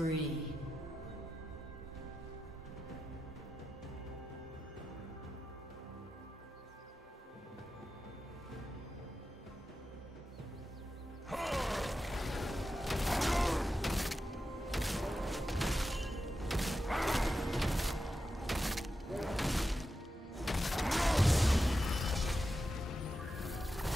Spree.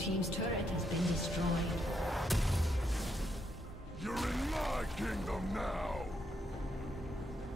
Team's turret has been destroyed. You're in my kingdom now!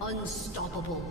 Unstoppable.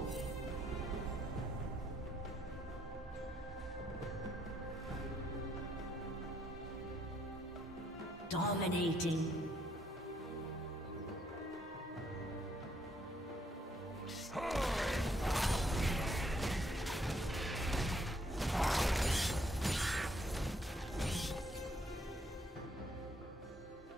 Dominating.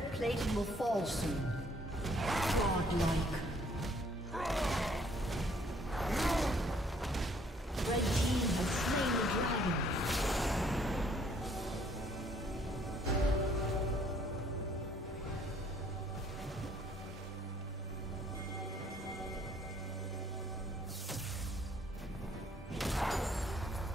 Turret plating will fall soon. Godlike.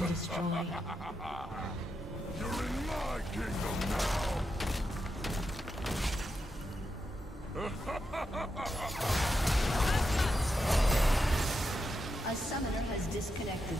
Been destroyed. You're in my kingdom now! A summoner has disconnected.